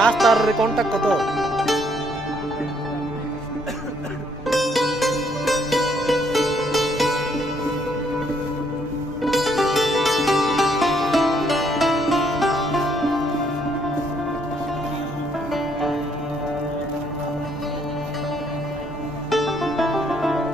রাস্তার কন্ট্যাক্ট কত?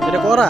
এটা করা?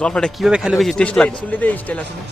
জলপাইটা কীভাবে খাইলে বেশি টেস্ট লাগবে? সুলিতে স্টাইল আছে না?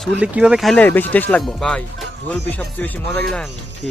সুরলি কীভাবে খাইলে বেশি টেস্ট লাগবে? ভাই ঝোলপি সবচেয়ে বেশি মজা কি জানেন? কি?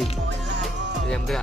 এই আমরা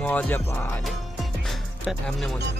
মজা পাই। এমনি মজা।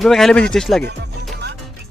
কীভাবে খাইলে বেশি টেস্ট লাগে।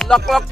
লক লক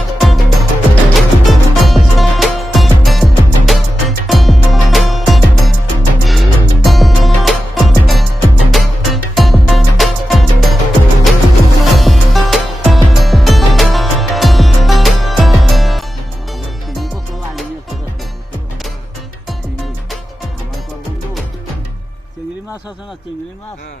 মাছ আছে না চিংড়ি মাছ হ্যাঁ।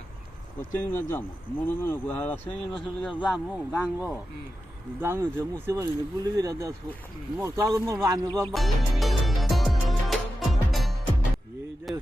চিংড়ি মাছ দাম মনে মনে করে হারা চিংড়ি মাছ দাম গাঙ্গ। দাম হচ্ছে মুছতে পারি গুলি বিরা দেশ আমি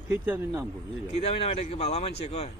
খিচামির নাম করি দামি নাম এটা কি বালা মানছে কয়